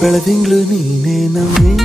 ಬೆಳದಿಂಗ್ಳು ನೀನೇ ನಮ್ಮಿ.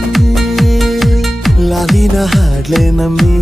ಲಾಲಿನ ಹಾಡ್ಲೆ ನಮ್ಮಿ.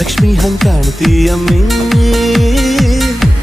ಲಕ್ಷ್ಮಿ ಹಂಗ್ ಕಾಣ್ತೀಯಮ್ಮಿ.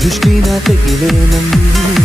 ದೃಷ್ಟಿನ ತೆಗಿಲೆ ನಮ್ಮಿ.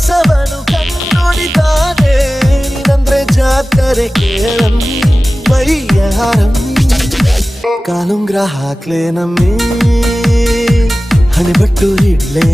ಬಸವನು ಕಣ್ಣೊಡಿದಾನೆ ನೀನಂದ್ರೆ ಜಾತ್ರೆ ಕೇಳಮ್ಮಿ ಬೈಯಾರಮ್ಮಿ ಕಾಲುಂಗ್ರ ಹಾಕ್ಲೆ ನಮ್ಮಿ ಹಣೆಬಟ್ಟು ಇಡ್ಲೆ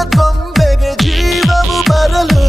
ಕೊಂಬೆಗೆ ಜೀವವು ಬರಲು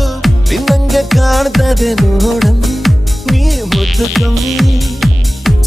ನಿನ್ನಂಗೆ ಕಾಣ್ತದೆ ನೋಡಮ್ಮಿ ನೀ ಮುದ್ದು ಕಮ್ಮಿ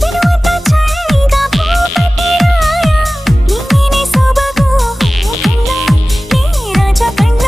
ಚಿರುವಟ ಚಳಿಗ ಭೂಪತಿರಾಯ ನೀನೇ ಸೊಬಗು ಕಣ್ಣ ನೀ ರಾಜ ಕಣ್ಣ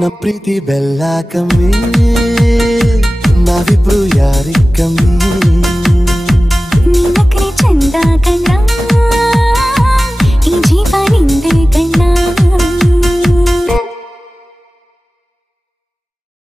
ನಮ್ಮ ಪ್ರೀತಿ ಬೆಲ್ಲ ಕಮ್ಮಿ ನಾವಿಬ್ರು ಯಾರಿಗ್ ಕಮ್ಮಿ